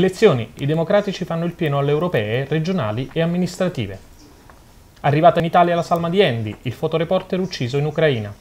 Elezioni. I democratici fanno il pieno alle europee, regionali e amministrative. Arrivata in Italia la salma di Andy, il fotoreporter ucciso in Ucraina.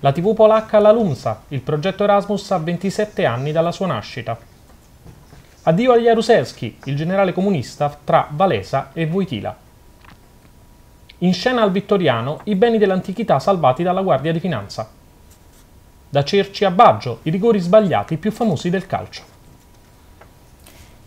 La TV polacca La Lumsa, il progetto Erasmus ha 27 anni dalla sua nascita. Addio agli Jaruzelski, il generale comunista tra Valesa e Wojtyla. In scena al Vittoriano i beni dell'antichità salvati dalla Guardia di Finanza. Da Cerci a Baggio, i rigori sbagliati più famosi del calcio.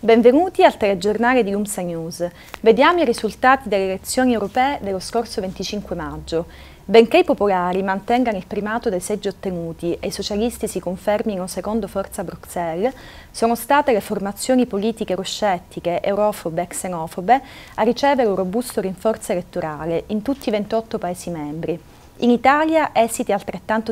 Benvenuti al telegiornale di Lumsa News. Vediamo i risultati delle elezioni europee dello scorso 25 maggio. Benché i popolari mantengano il primato dei seggi ottenuti e i socialisti si confermino secondo forza a Bruxelles, sono state le formazioni politiche euroscettiche, eurofobe e xenofobe a ricevere un robusto rinforzo elettorale in tutti i 28 Paesi membri. In Italia esiti altrettanto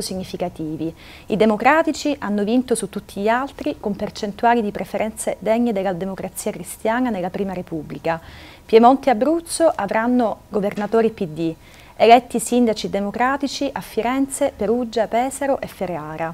significativi. I democratici hanno vinto su tutti gli altri con percentuali di preferenze degne della democrazia cristiana nella Prima Repubblica. Piemonte e Abruzzo avranno governatori PD, eletti sindaci democratici a Firenze, Perugia, Pesaro e Ferrara.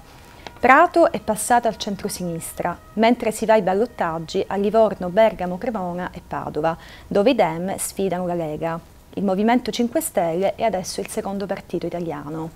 Prato è passata al centro-sinistra, mentre si va ai ballottaggi a Livorno, Bergamo, Cremona e Padova, dove i Dem sfidano la Lega. Il Movimento 5 Stelle è adesso il secondo partito italiano.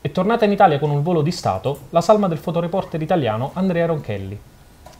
È tornata in Italia con un volo di Stato la salma del fotoreporter italiano Andrea Ronchelli.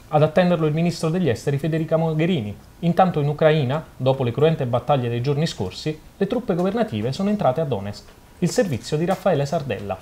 Ad attenderlo il ministro degli esteri Federica Mogherini. Intanto in Ucraina, dopo le cruente battaglie dei giorni scorsi, le truppe governative sono entrate a Donetsk. Il servizio di Raffaele Sardella.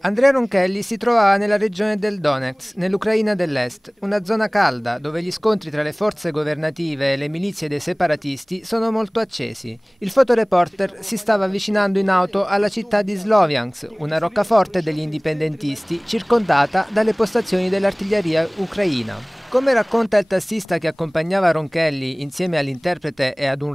Andrea Ronchelli si trovava nella regione del Donetsk, nell'Ucraina dell'Est, una zona calda dove gli scontri tra le forze governative e le milizie dei separatisti sono molto accesi. Il fotoreporter si stava avvicinando in auto alla città di Sloviansk, una roccaforte degli indipendentisti circondata dalle postazioni dell'artiglieria ucraina. Come racconta il tassista che accompagnava Ronchelli insieme all'interprete e ad un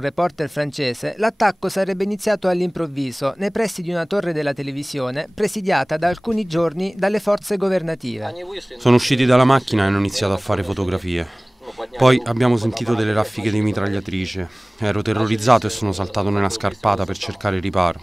reporter francese, l'attacco sarebbe iniziato all'improvviso nei pressi di una torre della televisione presidiata da alcuni giorni dalle forze governative. Sono usciti dalla macchina e hanno iniziato a fare fotografie. Poi abbiamo sentito delle raffiche di mitragliatrice. Ero terrorizzato e sono saltato nella scarpata per cercare riparo.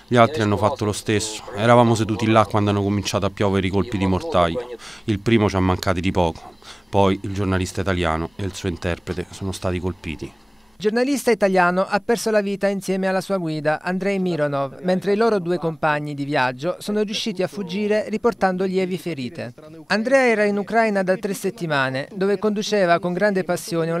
Gli altri hanno fatto lo stesso. Eravamo seduti là quando hanno cominciato a piovere i colpi di mortaio. Il primo ci ha mancati di poco. Poi il giornalista italiano e il suo interprete sono stati colpiti. Il giornalista italiano ha perso la vita insieme alla sua guida, Andrei Mironov, mentre i loro due compagni di viaggio sono riusciti a fuggire riportando lievi ferite. Andrea era in Ucraina da tre settimane, dove conduceva con grande passione un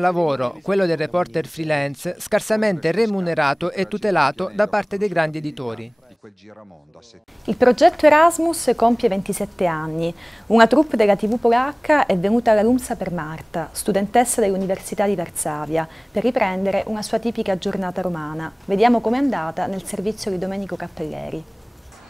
lavoro, quello del reporter freelance, scarsamente remunerato e tutelato da parte dei grandi editori quel giramondo. Il progetto Erasmus compie 27 anni. Una troupe della TV polacca è venuta alla Lumsa per Marta, studentessa dell'Università di Varsavia, per riprendere una sua tipica giornata romana. Vediamo com'è andata nel servizio di Domenico Cappelleri.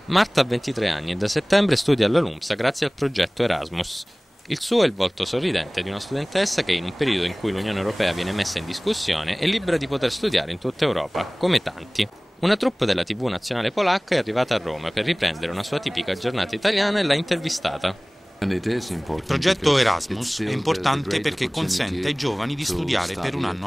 Marta ha 23 anni e da settembre studia alla Lumsa grazie al progetto Erasmus. Il suo è il volto sorridente di una studentessa che in un periodo in cui l'Unione Europea viene messa in discussione è libera di poter studiare in tutta Europa, come tanti. Una troupe della TV nazionale polacca è arrivata a Roma per riprendere una sua tipica giornata italiana e l'ha intervistata. Il progetto Erasmus è importante perché consente ai giovani di studiare per un anno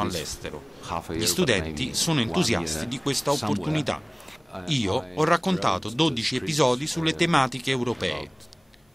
all'estero. Gli studenti sono entusiasti di questa opportunità. Io ho raccontato 12 episodi sulle tematiche europee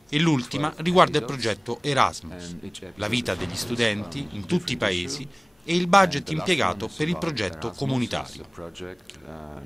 e l'ultima riguarda il progetto Erasmus, la vita degli studenti in tutti i paesi e il budget impiegato per il progetto comunitario.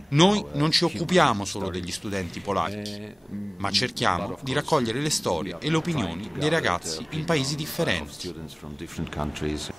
Noi non ci occupiamo solo degli studenti polacchi, ma cerchiamo di raccogliere le storie e le opinioni dei ragazzi in paesi differenti.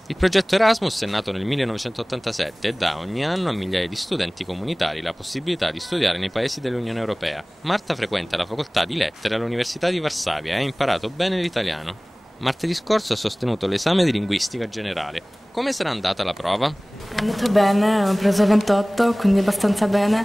Il progetto Erasmus è nato nel 1987 e dà ogni anno a migliaia di studenti comunitari la possibilità di studiare nei paesi dell'Unione Europea. Marta frequenta la facoltà di lettere all'Università di Varsavia e ha imparato bene l'italiano. Martedì scorso ha sostenuto l'esame di linguistica generale. Come sarà andata la prova? È andata bene, ho preso 28, quindi abbastanza bene.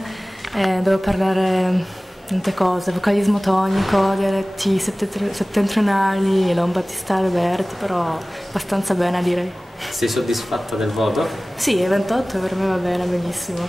E devo parlare tante cose, vocalismo tonico, dialetti settentrionali, Lombardi Alberti, però abbastanza bene direi. Sei soddisfatta del voto? Sì, 28 per me va bene, benissimo.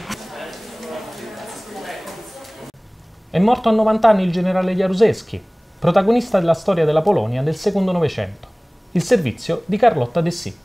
È morto a 90 anni il generale Jaruzelski, protagonista della storia della Polonia del secondo Novecento, il servizio di Carlotta Dessì.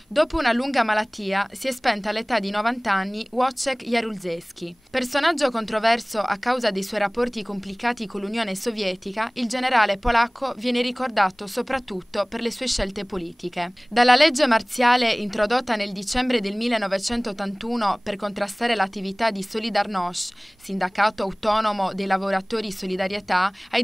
Dopo una lunga malattia si è spenta all'età di 90 anni Wojciech Jaruzelski. Personaggio controverso a causa dei suoi rapporti complicati con l'Unione Sovietica, il generale polacco viene ricordato soprattutto per le sue scelte politiche. Dalla legge marziale introdotta nel dicembre del 1981 per contrastare l'attività di Solidarność, sindacato autonomo dei lavoratori Solidarietà, ai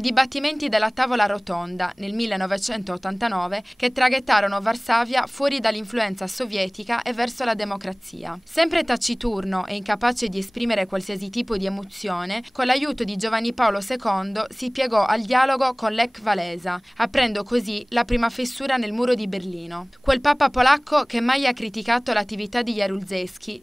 dibattimenti della tavola rotonda nel 1989 che traghettarono Varsavia fuori dall'influenza influenza sovietica e verso la democrazia. Sempre taciturno e incapace di esprimere qualsiasi tipo di emozione, con l'aiuto di Giovanni Paolo II si piegò al dialogo con Lech Walesa, aprendo così la prima fessura nel muro di Berlino. Quel papa polacco che mai ha criticato l'attività di Jaruzelski,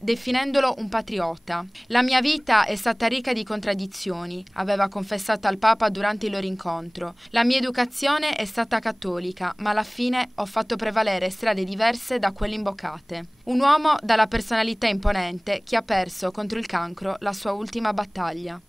definendolo un patriota. La mia vita è stata ricca di contraddizioni, aveva confessato al papa durante il loro incontro. La mia educazione è stata cattolica, ma alla fine ho fatto prevalere strade diverse da quelle quelle imboccate. Un uomo dalla personalità imponente che ha perso contro il cancro la sua ultima battaglia.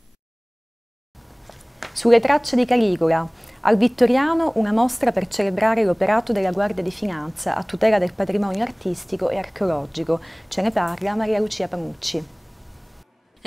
Sulle tracce di Caligola, al Vittoriano una mostra per celebrare l'operato della Guardia di Finanza a tutela del patrimonio artistico e archeologico. Ce ne parla Maria Lucia Panucci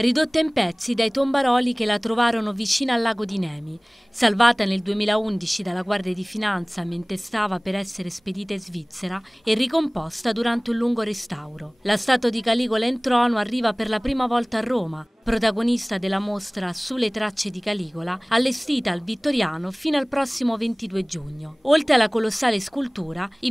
ridotta in pezzi dai tombaroli che la trovarono vicino al lago di Nemi. Salvata nel 2011 dalla Guardia di Finanza mentre stava per essere spedita in Svizzera e ricomposta durante un lungo restauro. La statua di Caligola in trono arriva per la prima volta a Roma, protagonista della mostra Sulle tracce di Caligola, allestita al Vittoriano fino al prossimo 22 giugno. Oltre alla colossale scultura, i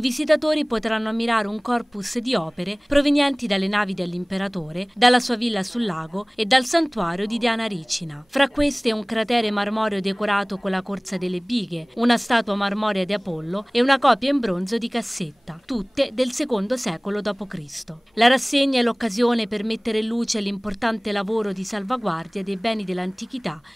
visitatori potranno ammirare un corpus di opere provenienti dalle navi dell'imperatore, dalla sua villa sul lago e dal santuario di Diana Ricina. Fra queste un cratere marmoreo decorato con la corsa delle bighe, una statua marmorea di Apollo e una copia in bronzo di Cassetta, tutte del secondo secolo d.C. La rassegna è l'occasione per mettere in luce l'importante lavoro di salvaguardia dei beni dell'antichità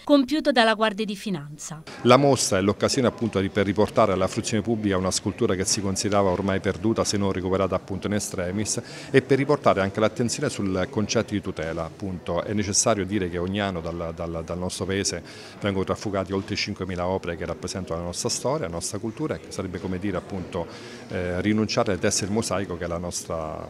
compiuto dalla Guardia di Finanza. La mostra è l'occasione appunto per riportare alla fruizione pubblica una scultura che si considerava ormai perduta se non recuperata appunto in extremis e per riportare anche l'attenzione sul concetto di tutela appunto. È necessario dire che ogni anno dal, dal, dal nostro paese vengono trafugati oltre 5.000 opere che rappresentano la nostra storia, la nostra cultura e che sarebbe come dire appunto eh, rinunciare al tessere mosaico che è la nostra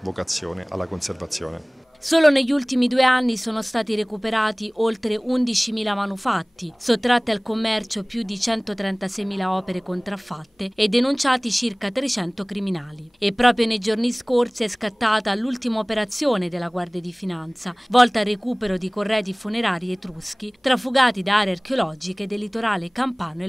vocazione alla conservazione. Solo negli ultimi due anni sono stati recuperati oltre 11.000 manufatti, sottratti al commercio più di 136.000 opere contraffatte e denunciati circa 300 criminali. E proprio nei giorni scorsi è scattata l'ultima operazione della Guardia di Finanza, volta al recupero di corredi funerari etruschi trafugati da aree archeologiche del litorale campano e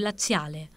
laziale.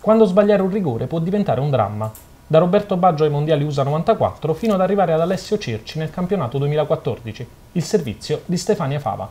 Quando sbagliare un rigore può diventare un dramma da Roberto Baggio ai mondiali USA 94 fino ad arrivare ad Alessio Circi nel campionato 2014. Il servizio di Stefania Fava.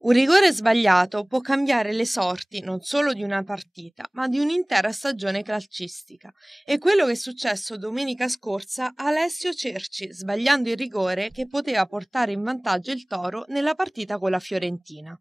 Un rigore sbagliato può cambiare le sorti non solo di una partita, ma di un'intera stagione calcistica. È quello che è successo domenica scorsa a Alessio Cerci, sbagliando il rigore che poteva portare in vantaggio il Toro nella partita con la Fiorentina.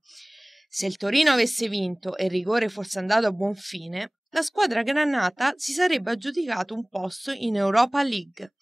Se il Torino avesse vinto e il rigore fosse andato a buon fine, la squadra granata si sarebbe aggiudicato un posto in Europa League.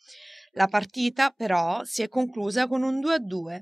La partita, però, si è conclusa con un 2-2.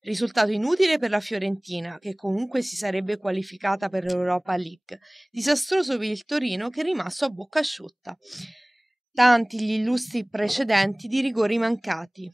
Risultato inutile per la Fiorentina, che comunque si sarebbe qualificata per l'Europa League. Disastroso per il Torino, che è rimasto a bocca asciutta. Tanti gli illustri precedenti di rigori mancati.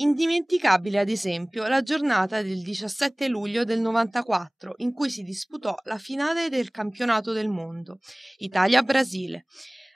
Indimenticabile, ad esempio, la giornata del 17 luglio del 94, in cui si disputò la finale del campionato del mondo, Italia-Brasile.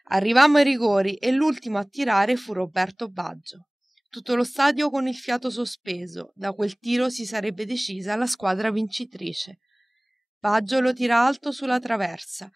Arrivammo ai rigori e l'ultimo a tirare fu Roberto Baggio. Tutto lo stadio con il fiato sospeso, da quel tiro si sarebbe decisa la squadra vincitrice. Baggio lo tira alto sulla traversa,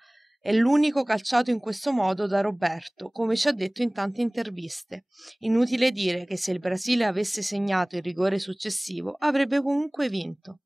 è l'unico calciato in questo modo da Roberto, come ci ha detto in tante interviste. Inutile dire che se il Brasile avesse segnato il rigore successivo avrebbe comunque vinto.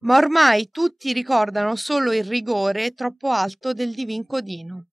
Ma ormai tutti ricordano solo il rigore troppo alto del Divin Codino.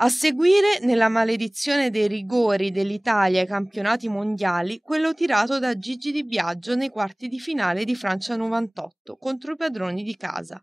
A seguire, nella maledizione dei rigori dell'Italia ai campionati mondiali, quello tirato da Gigi Di Biagio nei quarti di finale di Francia 98 contro i padroni di casa.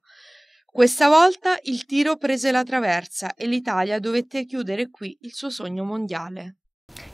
Questa volta il tiro prese la traversa e l'Italia dovette chiudere qui il suo sogno mondiale.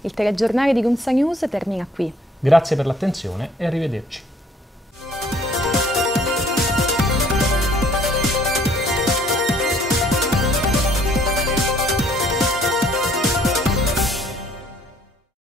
Il telegiornale di Gunza News termina qui. Grazie per l'attenzione e arrivederci.